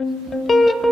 Música